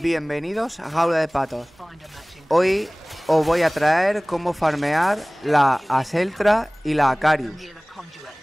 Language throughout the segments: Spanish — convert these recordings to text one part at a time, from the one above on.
Bienvenidos a Jaula de Patos. Hoy os voy a traer cómo farmear la Aseltra y la Acarius.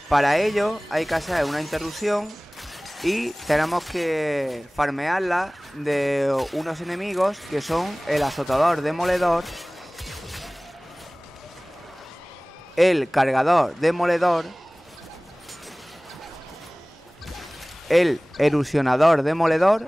Para ello hay que hacer una interrupción y tenemos que farmearla de unos enemigos que son el azotador demoledor, el cargador demoledor, el erosionador demoledor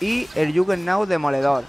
y el Juggernaut demoledor.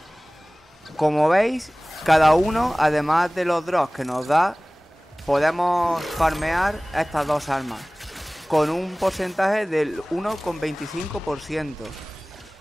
Como veis, cada uno, además de los drops que nos da, podemos farmear estas dos armas con un porcentaje del 1,25%.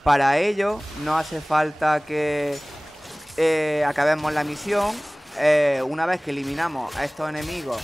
Para ello no hace falta que eh, acabemos la misión. Eh, una vez que eliminamos a estos enemigos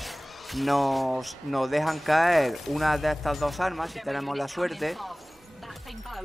nos, nos dejan caer una de estas dos armas si tenemos la suerte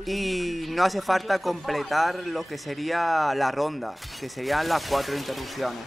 y no hace falta completar lo que sería la ronda, que serían las cuatro interrupciones.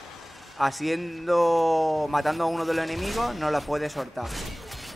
Haciendo, matando a uno de los enemigos, no la puede soltar.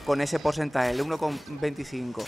Con ese porcentaje, el 1,25.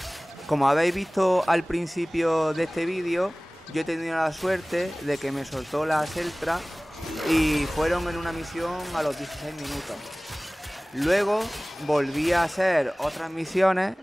Como habéis visto al principio de este vídeo, yo he tenido la suerte de que me soltó la Seltra y fueron en una misión a los 16 minutos. Luego volví a hacer otras misiones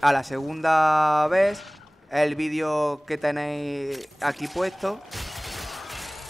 a la segunda vez el vídeo que tenéis aquí puesto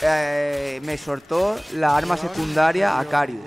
eh, me soltó la arma secundaria Acarius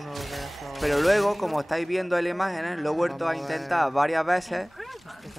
pero luego como estáis viendo en las imágenes lo he vuelto a intentar varias veces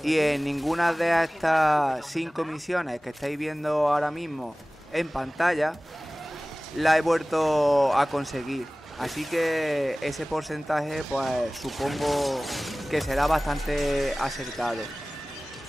y en ninguna de estas cinco misiones que estáis viendo ahora mismo en pantalla la he vuelto a conseguir. Así que ese porcentaje pues supongo que será bastante acertado.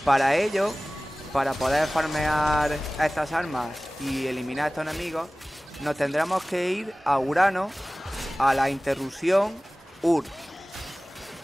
Para ello para poder farmear estas armas y eliminar a estos enemigos, nos tendremos que ir a Urano, a la interrupción UR.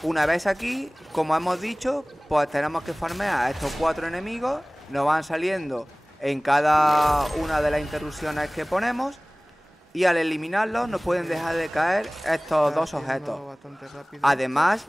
Una vez aquí, como hemos dicho, pues tenemos que farmear a estos cuatro enemigos, nos van saliendo en cada una de las interrupciones que ponemos y al eliminarlos nos pueden dejar de caer estos dos objetos. Además,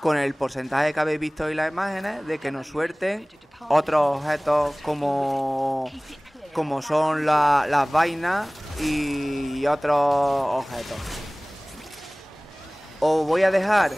con el porcentaje que habéis visto en las imágenes de que nos suelten otros objetos como, como son las vainas y otros objetos. Os voy a dejar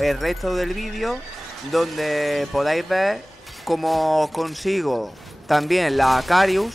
el resto del vídeo donde podáis ver cómo consigo también la Acarius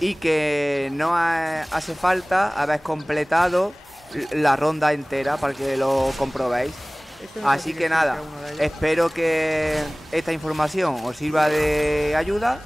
y que no hace falta haber completado la ronda entera para que lo comprobéis. Así que nada, espero que esta información os sirva de ayuda,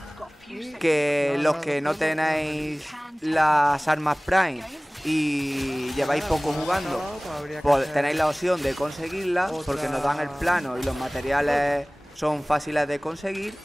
que los que no tenéis las armas Prime y lleváis poco jugando, pues tenéis la opción de conseguirla porque nos dan el plano y los materiales son fáciles de conseguir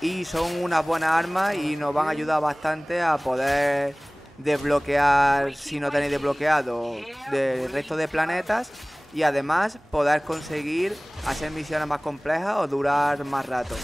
y son unas buenas armas y nos van a ayudar bastante a poder desbloquear, si no tenéis desbloqueado, del resto de planetas y además poder conseguir hacer misiones más complejas o durar más rato.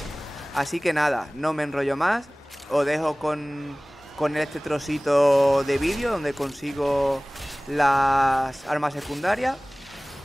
Así que nada, no me enrollo más, os dejo con, con este trocito de vídeo donde consigo las armas secundarias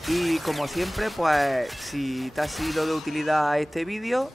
y como siempre pues si te ha sido de utilidad este vídeo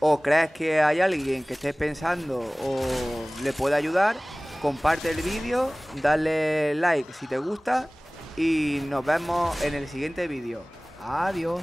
o crees que hay alguien que esté pensando o le puede ayudar, comparte el vídeo, dale like si te gusta y nos vemos en el siguiente vídeo. Adiós.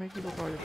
Me he equivocado yo.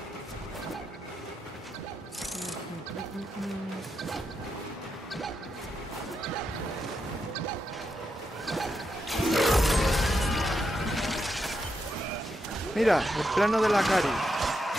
Mira, el plano de la Cari.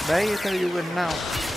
¿Veis? Está el Juggernaut.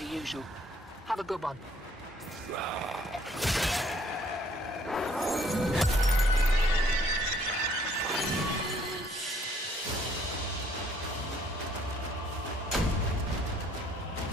The usual. Have a good one.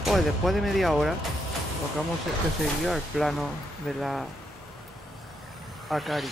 Pues después de media hora, tocamos este seguido al plano de la Akari.